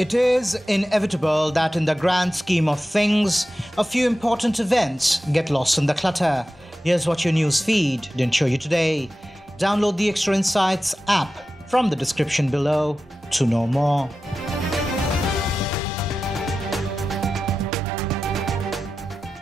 It is inevitable that in the grand scheme of things, a few important events get lost in the clutter. Here's what your news feed didn't show you today. Download the Extra Insights app from the description below to know more.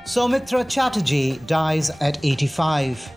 Soumitra Chatterjee dies at 85.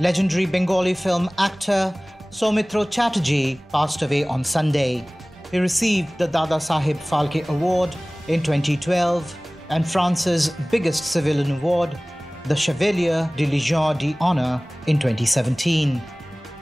Legendary Bengali film actor Soumitra Chatterjee passed away on Sunday. He received the Dadasaheb Phalke Award in 2012 and France's biggest civilian award, the Chevalier de Légion d'Honneur, in 2017.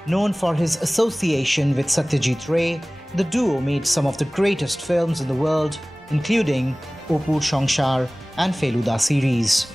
Known for his association with Satyajit Ray, the duo made some of the greatest films in the world, including Opur Shongshar and Feluda series.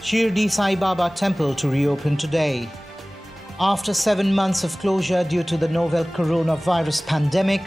Shirdi Sai Baba Temple to reopen today. After seven months of closure due to the novel coronavirus pandemic,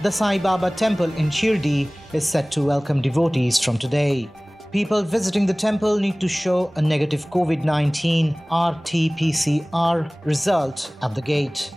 the Sai Baba temple in Shirdi is set to welcome devotees from today. People visiting the temple need to show a negative COVID 19 RT PCR result at the gate.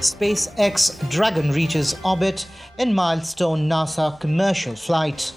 SpaceX Dragon reaches orbit in milestone NASA commercial flight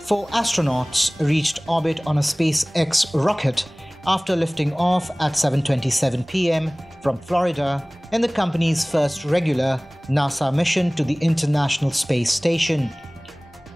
four astronauts reached orbit on a SpaceX rocket after lifting off at 7:27 p.m. from Florida in the company's first regular NASA mission to the International Space Station.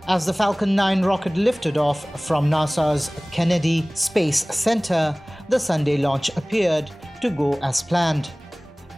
As the Falcon 9 rocket lifted off from NASA's Kennedy Space Center, the Sunday launch appeared to go as planned.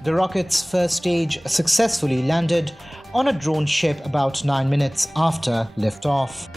The rocket's first stage successfully landed on a drone ship about 9 minutes after liftoff.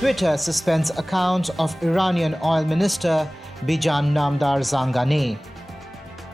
Twitter suspends account of Iranian oil minister Bijan Namdar Zanganeh.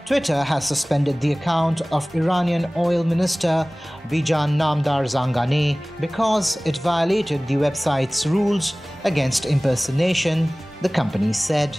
Twitter has suspended the account of Iranian oil minister Bijan Namdar Zanganeh because it violated the website's rules against impersonation, the company said.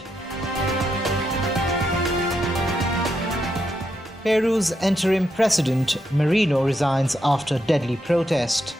Peru's interim president Merino resigns after deadly protest.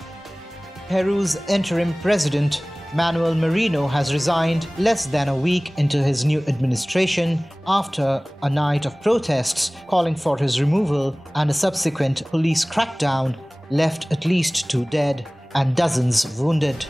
Peru's interim president Manuel Merino has resigned less than a week into his new administration after a night of protests calling for his removal and a subsequent police crackdown left at least two dead and dozens wounded.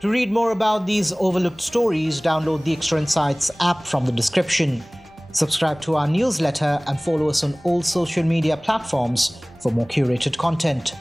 To read more about these overlooked stories, download the Extra Insights app from the description. Subscribe to our newsletter and follow us on all social media platforms for more curated content.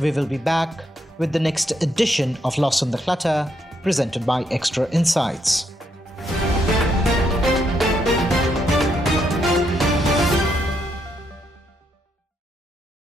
We will be back with the next edition of Lost in the Clutter, presented by Extra Insights.